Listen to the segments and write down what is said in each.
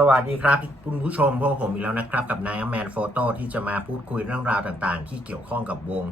สวัสดีครับคุณผู้ชมพวกผมอีกแล้วนะครับ กับนายแมนโฟโต้ที่จะมาพูดคุยเรื่องราวต่างๆ ที่เกี่ยวข้องกับวง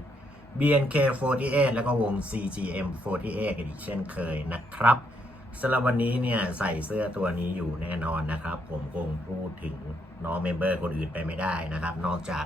BNK48 แล้วก็วง CGM48 กันอีกเช่นเคยนะครับสำหรับวันนี้เนี่ยใส่เสื้อตัวนี้อยู่แน่นอนนะครับ ผมคงพูดถึงน้องเมมเบอร์คนอื่นไปไม่ได้นะครับ นอกจาก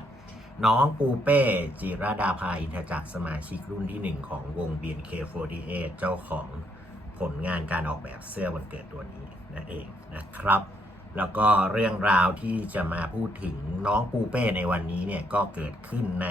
น้องปูเป้จิราดาภาอินทจักรสมาชิกรุ่นที่ 1 ของวง BNK48 เจ้าของผลงานการออกแบบเสื้อวันเกิดตัวนี้นั่นเองนะครับ แล้วก็เรื่องราวที่จะมาพูดถึงน้องปูเป้ในวันนี้เนี่ยก็เกิดขึ้นใน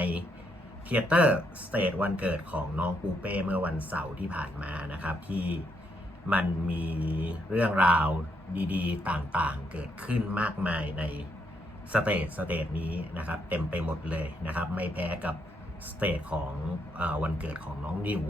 เทเตอร์สเตจวันเกิดของน้องปูเป้เมื่อวันเสาร์ที่ผ่านมานะครับ ที่มันมีเรื่องราวดีๆ ต่างๆ เกิดขึ้นมากมายในสเตจสเตจนี้นะครับ เต็มไปหมดเลยนะครับ ไม่แพ้กับสเตจของอวันเกิดของน้องนิว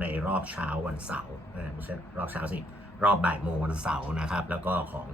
ในรอบเช้าวันเสาร์ออไม่ใช่รอบเช้าสิรอบบ่ายโมงวันเสาร์นะครับ แล้วก็ของ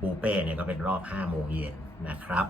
ปูเป้เนี่ยก็เป็นรอบ5โมงเย็นนะครับ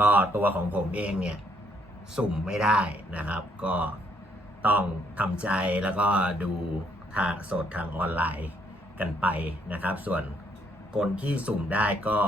ก็ตัวของผมเองเนี่ยสุ่มไม่ได้นะครับ ก็ต้องทำใจแล้วก็ดูทางสดทางออนไลน์กันไปนะครับ ส่วนคนที่สุ่มได้ก็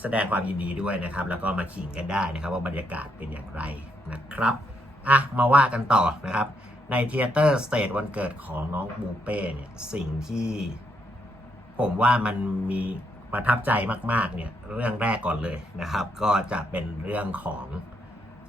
แสดงความยินดีด้วยนะครับ แล้วก็มาขิงกันได้นะครับ ว่าบรรยากาศเป็นอย่างไรนะครับอะมาว่ากันต่อนะครับ ในเทเตอร์สเตจวันเกิดของน้องบูเป้เนี่ยสิ่งที่ผมว่ามันมี ประทับใจมากๆเนี่ยเรื่องแรกก่อนเลยนะครับ ก็จะเป็นเรื่องของ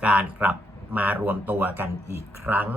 การกลับมารวมตัวกันอีกครั้ง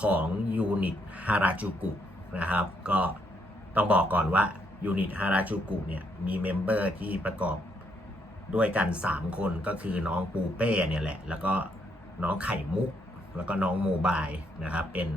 ของยูนิตฮาราจูกุนะครับ ก็ต้องบอกก่อนว่ายูนิตฮาราจูกุเนี่ยมีเมมเบอร์ที่ประกอบด้วยกัน 3 คนก็คือน้องปูเป้เนี่ยแหละ แล้วก็น้องไข่มุก แล้วก็น้องโมบายนะครับ เป็น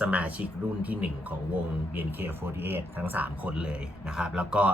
สมาชิกรุ่นที่ 1 ของวง BNK48 ทั้ง 3 คนเลยนะครับ แล้วก็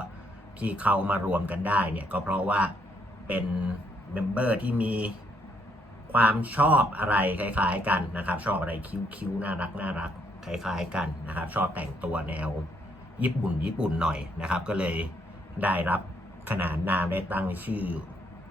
ที่เขามารวมกันได้เนี่ยก็เพราะว่าเป็นเมมเบอร์ที่มีความชอบอะไรคล้าย ๆ กันนะครับ ชอบอะไรคิ้วๆน่ารักน่ารักคล้ายๆ กันนะครับ ชอบแต่งตัวแนวญี่ปุ่นญี่ปุ่นหน่อยนะครับ ก็เลยได้รับขนานนามได้ตั้งชื่อ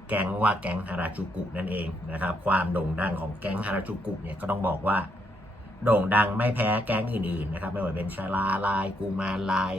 แก๊งว่าแก๊งฮาราจูกุนั่นเองนะครับ ความโด่งดังของแก๊งฮาราจูกุเนี่ยก็ต้องบอกว่า โด่งดังไม่แพ้แก๊งอื่นๆนะครับ ไม่ว่าเป็นชาลาลายกูมารลาย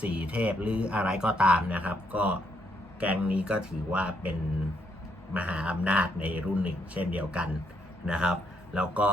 สีเทพหรืออะไรก็ตามนะครับ ก็แก๊งนี้ก็ถือว่าเป็นมหาอำนาจในรุ่นหนึ่ง เช่นเดียวกันนะครับ แล้วก็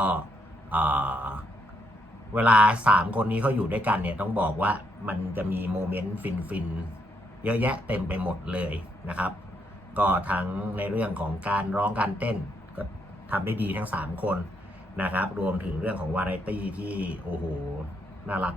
เวลาสามคนนี้เขาอยู่ด้วยกันเนี่ยต้องบอกว่ามันจะมีโมเมนต์ฟินๆเยอะแยะเต็มไปหมดเลยนะครับ ก็ทั้งในเรื่องของการร้องการเต้นก็ทำได้ดีทั้ง 3 คนนะครับ รวมถึงเรื่องของวาไรตี้ที่โอ้โหน่ารัก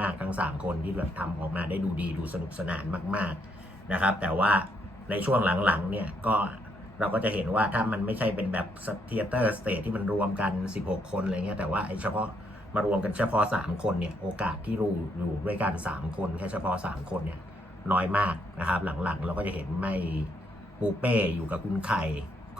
มาก ๆ ทั้ง 3 คนที่แบบทำออกมาได้ดูดีดูสนุกสนานมาก ๆนะครับ แต่ว่าในช่วงหลัง ๆ เนี่ยก็เราก็จะเห็นว่าถ้ามันไม่ใช่เป็นแบบเทเตอร์สเตทที่มันรวมกัน 16 คนอะไรเงี้ยแต่ว่าไอ้เฉพาะมารวมกันเฉพาะ 3 คนเนี่ยโอกาสที่รู้อยู่ด้วยกัน 3 คนแค่เฉพาะ 3 คนเนี่ยน้อยมากนะครับ หลังๆ เราก็จะเห็นไม่ปูเป้อยู่กับคุณไข่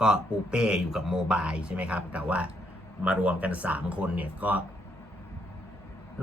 ก็ปูเป้อยู่กับโมบายใช่ไหมครับ แต่ว่ามารวมกัน 3 คนเนี่ยก็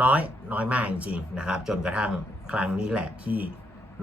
น้อยน้อยมากจริงๆนะครับ จนกระทั่งครั้งนี้แหละที่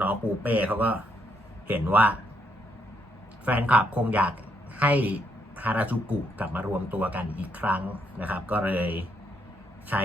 น้องปูเป้เขาก็เห็นว่า แฟนคลับคงอยากให้ฮาราจูกุกลับมารวมตัวกันอีกครั้งนะครับ ก็เลยใช้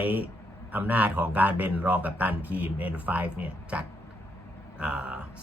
อำนาจของการเป็นรองกัปตันทีม N5 เนี่ยจัด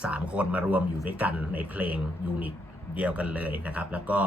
สามคนมารวมอยู่ด้วยกันในเพลงยูนิตเดียวกันเลยนะครับ แล้วก็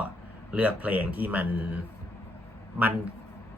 เลือกเพลงที่มันมัน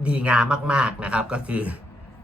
ดีงามมาก ๆนะครับ ก็คือ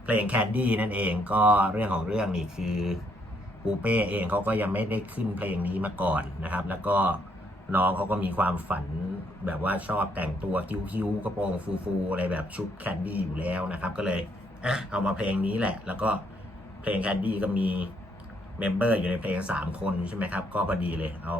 เพลงแคนดี้นั่นเองก็เรื่องของเรื่องนี่คือปูเป้เองเขาก็ยังไม่ได้ขึ้นเพลงนี้มาก่อนนะครับ แล้วก็น้องเขาก็มีความฝันแบบว่าชอบแต่งตัวคิ้วๆกระโปรงฟูๆอะไรแบบชุดแคนดี้อยู่แล้วนะครับ ก็เลยอะเอามาเพลงนี้แหละ แล้วก็เพลงแคนดี้ก็มีเมมเบอร์อยู่ในเพลง 3 คนใช่ไหมครับ ก็พอดีเลยเอา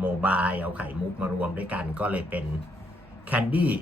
โมบายเอาไข่มุกมารวมด้วยกัน ก็เลยเป็นแคนดี้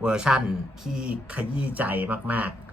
เวอร์ชั่นที่ขยี้ใจมากๆ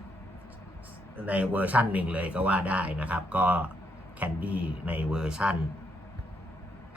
ในเวอร์ชั่นหนึ่งเลยก็ว่าได้นะครับ ก็แคนดี้ในเวอร์ชั่น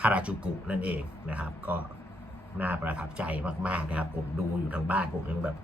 ฮาราจูกุนั่นเองนะครับ ก็น่าประทับใจมากๆนะครับ ผมดูอยู่ทางบ้านผมยังแบบ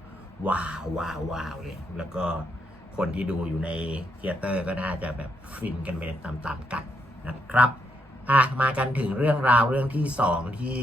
ว้าวว้าวว้าวเลยแล้วก็คนที่ดูอยู่ในเทเตอร์ก็น่าจะแบบฟินกันไปตามๆกันนะครับอะมากันถึงเรื่องราวเรื่องที่สองที่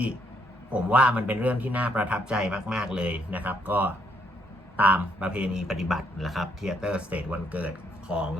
ผมว่ามันเป็นเรื่องที่น่าประทับใจมาก ๆเลยนะครับ ก็ ตามประเพณีปฏิบัตินะครับเทเตอร์สเตทวันเกิดของ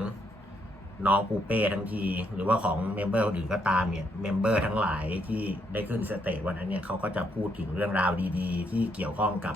น้องปูเป้ทั้งที หรือว่าของเมมเบอร์คนอื่นก็ตามเนี่ยเมมเบอร์ทั้งหลายที่ได้ขึ้นสเตจวันนั้นเนี่ยเขาก็จะพูดถึงเรื่องราวดีๆ ที่เกี่ยวข้องกับ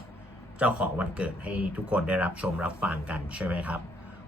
เจ้าของวันเกิดให้ทุกคนได้รับชมรับฟังกันใช่ไหมครับ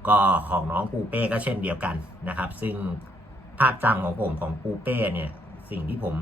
ก็ของน้องปูเป้ก็เช่นเดียวกันนะครับ ซึ่งภาพจำของผมของปูเป้เนี่ยสิ่งที่ผม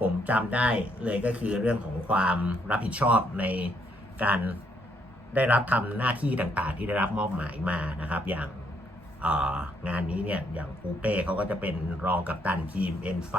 ผมจำได้เลยก็คือเรื่องของความรับผิดชอบในการ ได้รับทำหน้าที่ต่างๆ ที่ได้รับมอบหมายมานะครับ อย่างงานนี้เนี่ยอย่างปูเป้เขาก็จะเป็นรองกัปตันทีม N5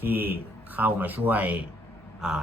ที่เข้ามาช่วย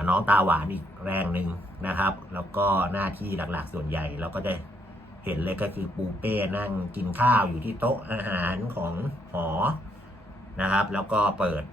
น้องตาหวานอีกแรงหนึ่งนะครับ แล้วก็หน้าที่หลักๆส่วนใหญ่เราก็จะเห็นเลยก็คือปูเป้นั่งกินข้าวอยู่ที่โต๊ะอาหารของหอนะครับ แล้วก็เปิด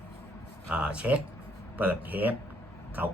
เอ่อเช็ค เปิดเทป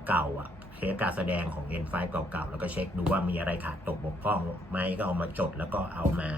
เก่าๆอะ เทปการแสดงของ N5 เก่าๆ แล้วก็เช็คดูว่ามีอะไรขาดตกบกพร่องไหมก็เอามาจดแล้วก็เอามา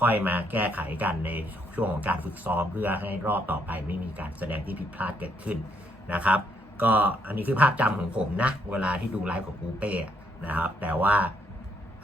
ค่อยมาแก้ไขกันในช่วงของการฝึกซ้อมเพื่อให้รอบต่อไปไม่มีการแสดงที่ผิดพลาดเกิดขึ้นนะครับ ก็อันนี้คือภาพจำของผมนะ เวลาที่ดูไลฟ์ของปูเป้นะครับ แต่ว่า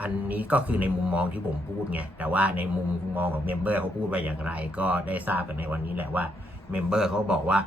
อันนี้ก็คือในมุมมองที่ผมพูดไง แต่ว่าในมุมมองของเมมเบอร์เขาพูดไปอย่างไร ก็ได้ทราบกันในวันนี้แหละว่าเมมเบอร์เขาบอกว่า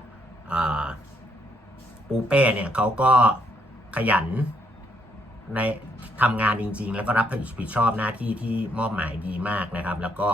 อ่า ปูเป้เนี่ยเขาก็ขยันในทำงานจริง ๆ แล้วก็รับผิดชอบหน้าที่ที่มอบหมายดีมากนะครับ แล้วก็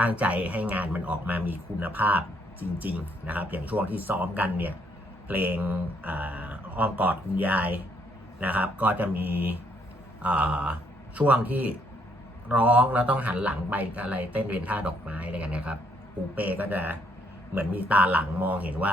ตั้งใจให้งานมันออกมามีคุณภาพจริง ๆ นะครับ อย่างช่วงที่ซ้อมกันเนี่ยเพลงอ้อมกอดคุณยายนะครับ ก็จะมีช่วงที่ร้องแล้วต้องหันหลังไปอะไรเต้นเวนท่าดอกไม้อะไรกันนะครับปูเป้ก็จะเหมือนมีตาหลังมองเห็นว่า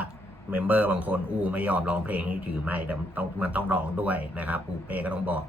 เมมเบอร์บางคนอู้ไม่ยอมร้องเพลงนี้ถือไม่แต่ต้องมันต้องร้องด้วยนะครับปูเป้ก็ต้องบอก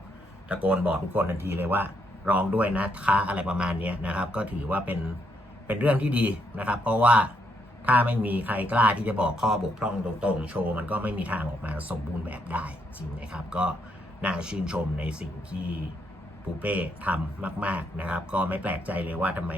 ตะโกนบอกทุกคนทันทีเลยว่า ร้องด้วยนะคะอะไรประมาณนี้นะครับ ก็ถือว่าเป็นเป็นเรื่องที่ดีนะครับ เพราะว่าถ้าไม่มีใครกล้าที่จะบอกข้อบกพร่องตรงๆ โชว์มันก็ไม่มีทางออกมาสมบูรณ์แบบได้จริงนะครับ ก็น่าชื่นชมในสิ่งที่ปูเป้ทำมาก ๆนะครับ ก็ไม่แปลกใจเลยว่าทำไม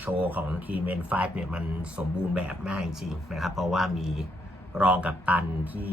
โชว์ของทีมเมนไฟเนี่ยมันสมบูรณ์แบบมากจริงๆนะครับ เพราะว่ามีรองกับตันที่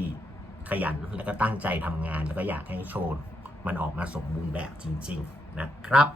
ขยันแล้วก็ตั้งใจทำงาน แล้วก็อยากให้โชว์มันออกมาสมบูรณ์แบบจริง ๆนะครับ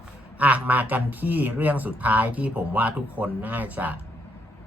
อะมากันที่เรื่องสุดท้ายที่ผมว่าทุกคนน่าจะ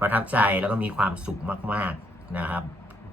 ประทับใจแล้วก็มีความสุขมากๆนะครับ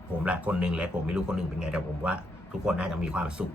ผมแหละคนหนึ่งเลยผมไม่รู้คนหนึ่งเป็นไงแต่ผมว่าทุกคนน่าจะมีความสุข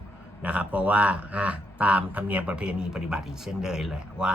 นะครับ เพราะว่าอะตามธรรมเนียมประเพณีปฏิบัติอีกเช่นเคยแหละว่า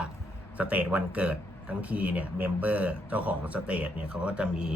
สเตจวันเกิด ทั้งทีเนี่ยเมมเบอร์เจ้าของสเตจเนี่ยเขาก็จะมี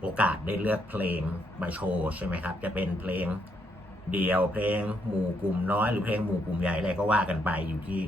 โอกาสได้เลือกเพลงมาโชว์ใช่ไหมครับ จะเป็นเพลงเดียวเพลงหมู่กลุ่มน้อยหรือเพลงหมู่กลุ่มใหญ่อะไรก็ว่ากันไปอยู่ที่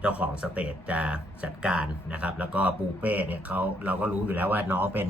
เจ้าของสเตจจะจัดการนะครับ แล้วก็ปูเป้เนี่ยเขาเราก็รู้อยู่แล้วว่าน้องเป็น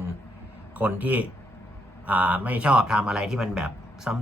คนที่อ่าไม่ชอบทำอะไรที่มันแบบ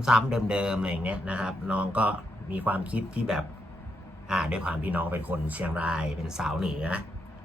ซ้ำๆเดิมๆอะไรอย่างเงี้ยนะครับ น้องก็มีความคิดที่แบบอ่าด้วยความที่น้องเป็นคนเชียงรายเป็นสาวเหนือ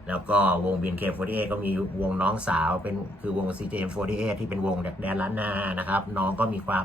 แล้วก็วง BNK48 ก็มีวงน้องสาวเป็นคือวง CJM48 ที่เป็นวงจากแดนล้านนานะครับ น้องก็มีความ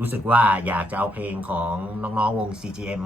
รู้สึกว่าอยากจะเอาเพลงของน้องๆวง CGM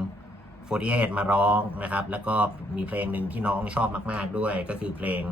48 มาร้องนะครับ แล้วก็มีเพลงหนึ่งที่น้องชอบมาก ๆด้วย ก็คือเพลง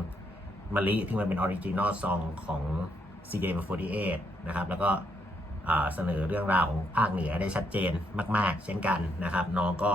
มะลิที่มันเป็นออริจินอลซองของ CJM48 นะครับ แล้วก็เสนอเรื่องราวของภาคเหนือได้ชัดเจนมาก ๆ เช่นกันนะครับ น้องก็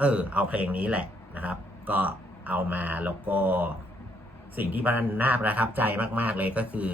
เออเอาเพลงนี้แหละนะครับ ก็ เอามาแล้วก็สิ่งที่มันน่าประทับใจมากๆเลยก็คือ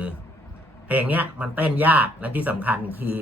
เพลงเนี้ยมันเต้นยากและที่สำคัญคือ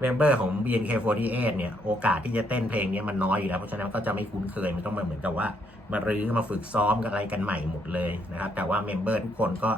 เมมเบอร์ของ BNK48 เนี่ยโอกาสที่จะเต้นเพลงเนี้ยมันน้อยอยู่แล้ว เพราะฉะนั้นก็จะไม่คุ้นเคย มันต้องมาเหมือนกับว่า มารื้อมาฝึกซ้อมกันอะไรกันใหม่หมดเลยนะครับ แต่ว่าเมมเบอร์ทุกคนก็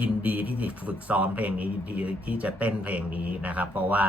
ยินดีที่จะฝึกซ้อมเพลงนี้ยินดีที่จะเต้นเพลงนี้นะครับ เพราะว่า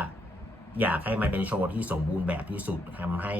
อยากให้มันเป็นโชว์ที่สมบูรณ์แบบที่สุดทำให้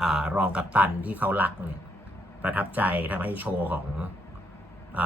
อ่ารองกัปตันที่เขารักเนี่ย ประทับใจทำให้โชว์ของอ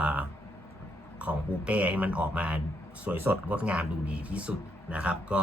ของปูเป้ให้มันออกมาสวยสดงดงามดูดีที่สุดนะครับ ก็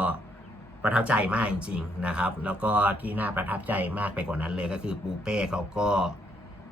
ประทับใจมากจริง ๆนะครับ แล้วก็ที่น่าประทับใจมากไปกว่านั้นเลยก็คือปูเป้เขาก็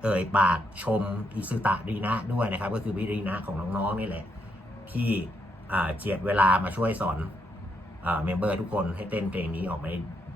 เอ่ยปากชมอิซึตะรีนะด้วยนะครับ ก็คือวิรีนะของน้องๆนี่แหละ ที่เจียดเวลามาช่วยสอนเมมเบอร์ทุกคนให้เต้นเพลงนี้ออกมา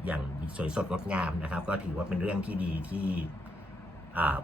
อย่างสวยสดงดงามนะครับ ก็ถือว่าเป็นเรื่องที่ดีที่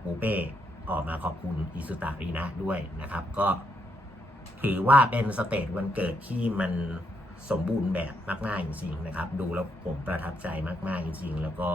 ปูเป้ออกมาขอบคุณอิสุตารีนะด้วยนะครับ ก็ถือว่าเป็นสเตจวันเกิดที่มันสมบูรณ์แบบมากๆจริงๆนะครับ ดูแล้วผมประทับใจมากๆจริง ๆ แล้วก็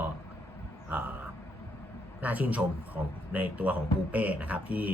น่าชื่นชมของในตัวของปูเป้นะครับที่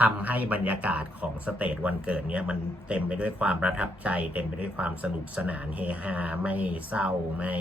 ทำให้บรรยากาศของสเตจวันเกิดเนี้ยมันเต็มไปด้วยความประทับใจ เต็มไปด้วยความสนุกสนานเฮฮาไม่เศร้าไม่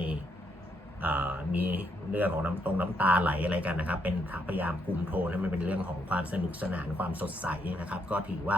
มีเรื่องของน้ำตรงน้ำตาไหลอะไรกันนะครับ เป็นพยายามคุมโทนให้มันเป็นเรื่องของความสนุกสนานความสดใสนะครับ ก็ถือว่า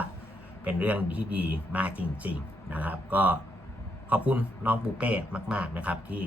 เป็นเรื่องที่ดีมากจริง ๆนะครับ ก็ขอบคุณน้องปูเป้มาก ๆนะครับที่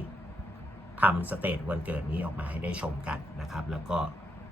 ทำสเตจวันเกิดนี้ออกมาให้ได้ชมกันนะครับ แล้วก็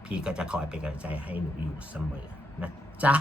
พี่ก็จะคอยเป็นกำลังใจให้หนูอยู่เสมอนะจ๊ะ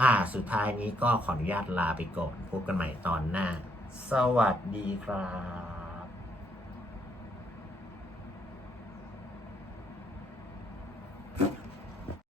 อ่าสุดท้ายนี้ก็ขออนุญาตลาไปก่อนพบกันใหม่ตอนหน้า สวัสดีครับ